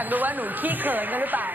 ากดูว่าหนูขี้เขินกันหรือเปล่า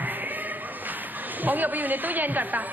ผมอย่าไปอยู่ในตู้เย็นก่อนปะ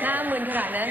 หน้ามึนขนาดนั้น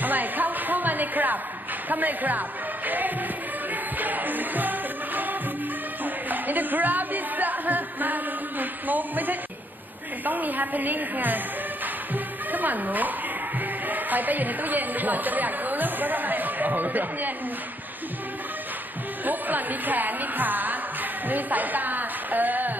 ทำไมเข้าเข้ามาในครับเข้ามาในครับ in the crowd is the ฮะมามุกไม่ใช่มันต้องมี happening ไง come on มุกไปไปอยู่ในตู้เย็นหล่อนจะอยากรู้เรื่องว่าทำไมตู้เย็น มุกหล่อนมีแขน มีขา มีสายตา เออ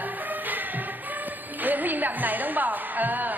เรียนผู้หญิงแบบไหนต้องบอก เออ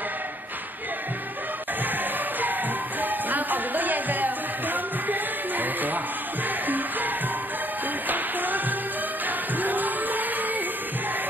เอาออกจากตู้เย็นไปเร็ว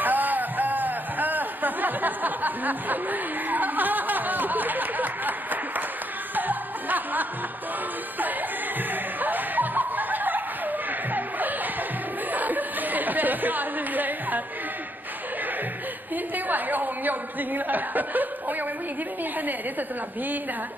เออเออเออ เบรกก่อนเลยค่ะพี่ไม่ไหวกับหงหยกจริงเลยอะหงหยกเป็นผู้หญิงที่ไม่มีเสน่ห์ที่สุดสำหรับพี่นะ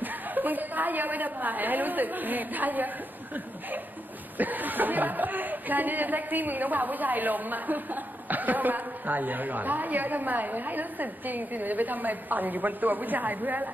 มึงจะท่าเยอะไม่ทำไมให้รู้สึกนี่ท่าเยอะการที่จะเซ็กซี่มึงต้องพาผู้ชายล้มอะใช่ไหมท่าเยอะไว้ก่อนถ้าเยอะทำไม ให้รู้สึกจริงสิหนูจะไปทำไมปั่นอยู่บนตัวผู้ชายเพื่ออะไร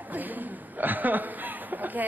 โอเค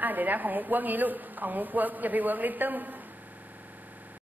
อะเดี๋ยวนะของมุกเวิร์กนี้ลูก ของมุกเวิร์กอย่าไปเวิร์กลิตเติ้ล